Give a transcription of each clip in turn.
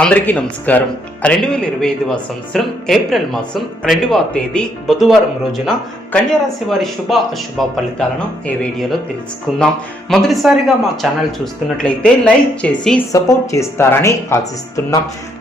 అందరికీ నమస్కారం. రెండు వేల ఇరవై ఐదవ సంవత్సరం ఏప్రిల్ మాసం రెండవ తేదీ బుధవారం రోజున కన్యారాశి వారి శుభ అశుభ ఫలితాలను ఈ వీడియోలో తెలుసుకుందాం. మొదటిసారిగా మా ఛానల్ చూస్తున్నట్లయితే లైక్ చేసి సపోర్ట్ చేస్తారని ఆశిస్తున్నాం.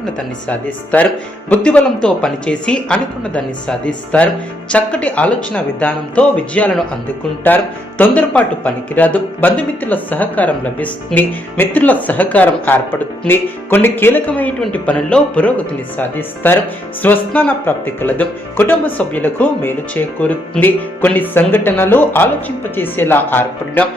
అనుకున్న దాన్ని సాధిస్తారు. బుద్ధిబలంతో పనిచేసి అనుకున్న దాన్ని సాధిస్తారు. చక్కటి ఆలోచన విధానంతో విజయాలను అందుకుంటారు. తొందరపాటు పనికిరాదు. బంధుమిత్రుల సహకారం లభిస్తుంది. మిత్రుల సహకారం ఏర్పడుతుంది. కొన్ని కీలకమైనటువంటి పనుల్లో పురోగతిని సాధిస్తారు. స్వస్థాన ప్రాప్తి కలదు. కుటుంబ సభ్యులకు మేలు చేకూరుతుంది. కొన్ని సంఘటనలు ఆలోచింపచేసేలా ఏర్పడడం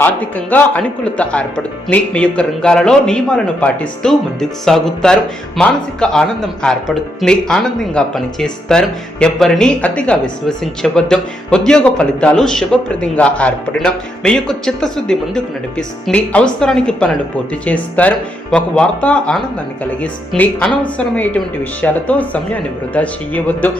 ఆర్థికంగా అనుకూలత ఏర్పడుతుంది. మీ యొక్క రంగాలలో నియమాలను పాటిస్తూ ముందుకు సాగుతారు. మానసిక ఆనందం ఏర్పడుతుంది. ఆనందంగా పనిచేస్తారు. ఎవ్వరిని అతిగా విశ్వసించవద్దు. ఉద్యోగ ఫలితాలు శుభప్రదంగా ఏర్పడడం మీ యొక్క చిత్తశుద్ధి ముందుకు నడిపిస్తుంది. అవసరానికి పనులు పూర్తి చేస్తారు. ఒక వార్త ఆనందాన్ని కలిగిస్తుంది. అనవసరమైనటువంటి విషయాలతో సమయాన్ని వృధా చేయవద్దు.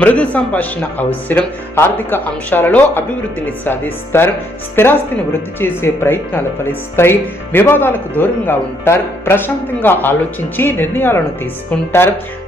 మృదు సంభాషణ అవసరం. ఆర్థిక అంశాలలో అభివృద్ధిని సాధిస్తారు. స్థిరాస్తిని వృద్ధి చేసే ప్రయత్నాలు ఫలిస్తాయి. వివాదాలకు దూరంగా ఉంటారు. ప్రశాంతంగా ఆలోచించి నిర్ణయాలను తీసుకుంటారు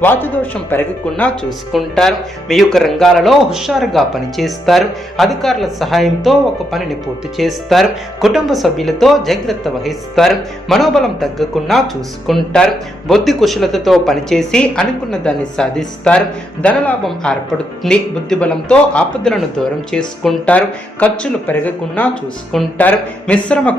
వాచదోషం పెరగకుండా చూసుకుంటారు. మీ యొక్క రంగాలలో హుషారుగా పనిచేస్తారు. అధికారుల సహాయంతో ఒక పనిని పూర్తి చేస్తారు. కుటుంబ సభ్యులతో జాగ్రత్త వహిస్తారు. మనోబలం తగ్గకుండా చూసుకుంటారు. బుద్ధి కుశలతతో పనిచేసి అనుకున్న దాన్ని సాధిస్తారు. ధనలాభం ఏర్పడుతుంది. బుద్ధి బలంతో ఆపదలను దూరం చేసుకుంటారు. ఖర్చులు పెరగకుండా చూసుకుంటారు. మిశ్రమ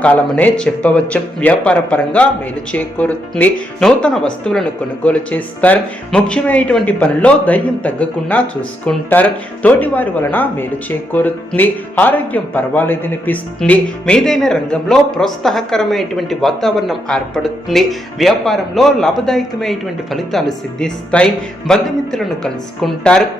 కాలమనే చెప్పవచ్చు. వ్యాపార పరంగా మేలు చేకూరుతుంది. నూతన వస్తువులను కొనుగోలు చేస్తారు. ముఖ్యమైనటువంటి పనుల్లో ధైర్యం తగ్గకుండా చూసుకుంటారు. తోటివారి వలన మేలు చేకూరుతుంది. ఆరోగ్యం పర్వాలేదనిపిస్తుంది మీదైన రంగంలో ప్రోత్సాహకరమైనటువంటి వాతావరణం ఏర్పడుతుంది. వ్యాపారంలో లాభదాయకమైనటువంటి ఫలితాలు సిద్ధిస్తాయి. బంధుమిత్రులను కలుసుకుంటారు.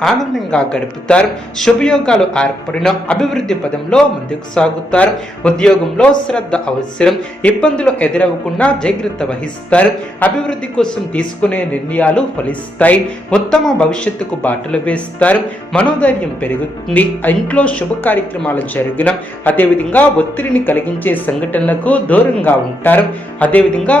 ఆనందంగా గడుపుతారు. శుభయోగాలు ఏర్పడిన అభివృద్ధి పదంలో ముందుకు సాగుతారు. ఉద్యోగంలో శ్రద్ధ అవసరం. ఇబ్బందులు ఎదురవ్వకుండా జాగ్రత్త వహిస్తారు. అభివృద్ధి కోసం తీసుకునే నిర్ణయాలు ఫలిస్తాయి. ఉత్తమ భవిష్యత్తుకు బాటలు వేస్తారు. మనోధైర్యం పెరుగుతుంది. ఇంట్లో శుభ కార్యక్రమాలు జరిగిన. అదేవిధంగా ఒత్తిడిని కలిగించే సంఘటనలకు దూరంగా ఉంటారు. అదేవిధంగా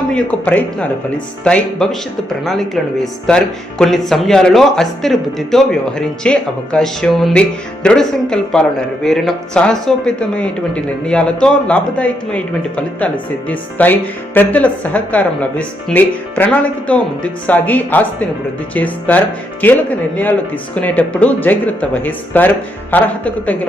మీ యొక్క ప్రయత్నాలు ఫలిస్తాయి. భవిష్యత్తు ప్రణాళికలను వేస్తారు. కొన్ని సమయాలలో అస్థిర బుద్ధితో వ్యవహరించే అవకాశం ఉంది. దృఢ సంకల్పాలు నెరవేరిన. సాహసోపేతమైనటువంటి నిర్ణయాలతో లాభదాయకమైనటువంటి ఫలితాలు సిద్ధిస్తాయి. పెద్దల సహకారం లభిస్తుంది. ప్రణాళికతో ముందుకు సాగి ఆస్తిని వృద్ధి చేస్తారు. కీలక నిర్ణయాలు తీసుకునేటప్పుడు జాగ్రత్త వహిస్తారు. అర్హతకు తగిన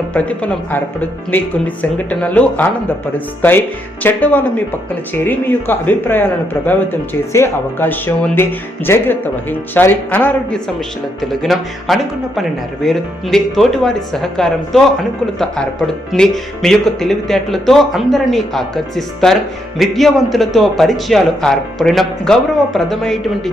ప్రతిఫలం ఏర్పడుతుంది. కొన్ని సంఘటనలు ఆనందపరుస్తాయి. చెడ్డవాళ్ళు మీ పక్కన చేరి మీ యొక్క అభిప్రాయాలను ప్రభావితం చేసే అవకాశం ఉంది. జాగ్రత్త వహించాలి. అనారోగ్య సమస్యల తెలుగున అనుకున్న పని నెరవేరుతుంది. తోటివారి సహకారంతో అనుకూలత ఏర్పడుతుంది. మీ యొక్క తెలివితేటలతో అందరినీ ఆకర్షిస్తారు. విద్యావంతులతో పరిచయాలు ఏర్పడిన గౌరవప్రదమైనటువంటి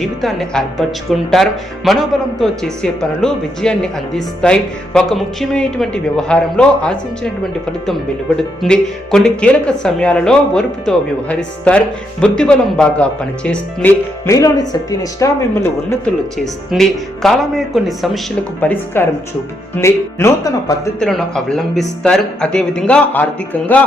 జీవితాన్ని ఏర్పరచుకుంటారు. మనోబలంతో చేసే పనులు విజయాన్ని అందిస్తాయి. ఒక ముఖ్యమైనటువంటి వ్యవహారంలో ఆశించినటువంటి ఫలితం వెలువడుతుంది. కొన్ని కీలక సమయాలలో ఓర్పుతో వ్యవహరిస్తారు. బుద్ధిబలం బాగా పనిచేస్తుంది. మీలోని సత్యనిష్ట మిమ్మల్ని ఉన్నతులు చేస్తుంది. కాలమే కొన్ని సమస్యలకు పరిష్కారం చూపుతుంది. నూతన పద్ధతులను అవలంబిస్తారు. అదేవిధంగా ఆర్థికంగా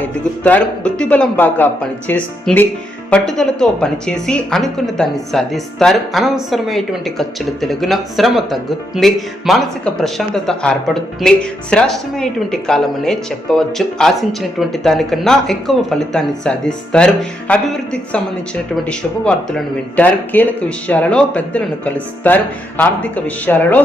ఎదుగుతారు. బుద్ధిబలం బాగా పనిచేస్తుంది. పట్టుదలతో పనిచేసి అనుకున్న దాన్ని సాధిస్తారు. అనవసరమైనటువంటి ఖర్చులు తెలుగున శ్రమ తగ్గుతుంది. మానసిక ప్రశాంతత ఏర్పడుతుంది. శ్రేష్టమైనటువంటి కాలమనే చెప్పవచ్చు. ఆశించినటువంటి దానికన్నా ఎక్కువ ఫలితాన్ని సాధిస్తారు. అభివృద్ధికి సంబంధించినటువంటి శుభవార్తలను వింటారు. కీలక విషయాలలో పెద్దలను కలుస్తారు. ఆర్థిక విషయాలలో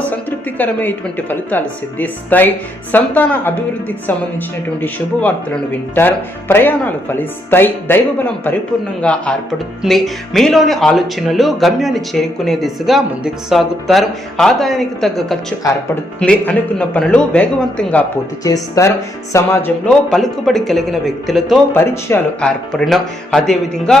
సంతృప్తికరమైనటువంటి ఫలితాలు సిద్ధిస్తాయి. సంతాన అభివృద్ధికి సంబంధించినటువంటి శుభవార్తలను వింటారు. ప్రయాణాలు ఫలిస్తాయి. దైవబలం పరిపూర్ణంగా ఏర్పడుతుంది. మీలోని ఆలోచనలు గమ్యాన్ని చేరుకునే దిశగా ముందుకు సాగుతారు. ఆదాయానికి తగ్గ ఖర్చు ఏర్పడుతుంది. అనుకున్న పనులు వేగవంతంగా పూర్తి చేస్తారు. సమాజంలో పలుకుబడి కలిగిన వ్యక్తులతో పరిచయాలు ఏర్పడిన. అదేవిధంగా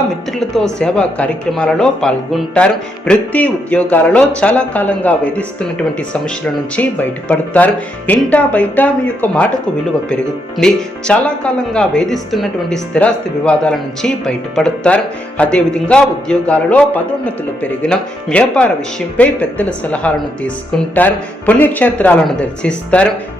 మిత్రులతో సేవా కార్యక్రమాలలో పాల్గొంటారు. వృత్తి ఉద్యోగాలలో చాలా కాలంగా వేధిస్తున్నటువంటి సమస్యల నుంచి బయటపడతారు. ఇంటా బయట మీ యొక్క మాటకు విలువ పెరుగుతుంది. చాలా కాలంగా వేధిస్తున్నటువంటి స్థిరాస్తి వివాదాల నుంచి బయటపడతారు. అదేవిధంగా ఉద్యోగాలలో పదోన్నతులు పెరిగిన వ్యాపార విషయంపై పెద్దల సలహాలను తీసుకుంటారు పుణ్యక్షేత్రాలను దర్శిస్తారు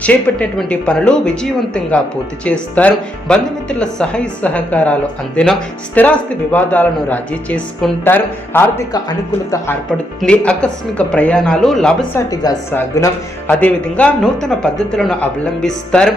చేపట్టినటువంటి పనులు విజయవంతంగా పూర్తి చేస్తారు బంధుమిత్రుల సహాయ సహకారాలు అందిన స్థిరాస్తి వివాదాలను రాజీ చేసుకుంటారు ఆర్థిక అనుకూలత ఏర్పడుతుంది ఆకస్మిక ప్రయాణాలు లాభసాటిగా సాగునం. అదేవిధంగా నూతన పద్ధతులను అవలంబిస్తారు.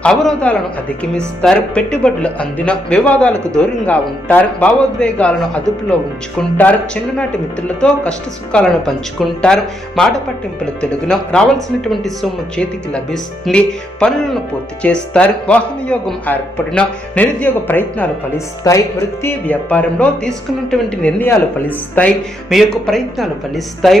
అవరోధాలను అధిగమిస్తారు పెట్టుబడులు అందిన వివాదాలకు దూరంగా ఉంటారు భావోద్వేగాలను అదుపులో ఉంచుకుంటారు చిన్ననాటి మిత్రులతో కష్ట సుఖాలను పంచుకుంటారు మాట పట్టింపులు తెలుగున రావాల్సినటువంటి సొమ్ము చేతికి లభిస్తుంది పనులను పూర్తి చేస్తారు వాహన యోగం ఏర్పడిన నిరుద్యోగ ప్రయత్నాలు ఫలిస్తాయి వృత్తి వ్యాపారంలో తీసుకున్నటువంటి నిర్ణయాలు ఫలిస్తాయి మీ యొక్క ప్రయత్నాలు ఫలిస్తాయి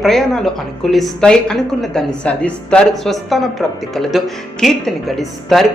ప్రయాణాలు అనుకూలిస్తాయి అనుకున్న దాన్ని సాధిస్తారు స్వస్థాన ప్రాప్తి కలదు కీర్తిని గడిస్తారు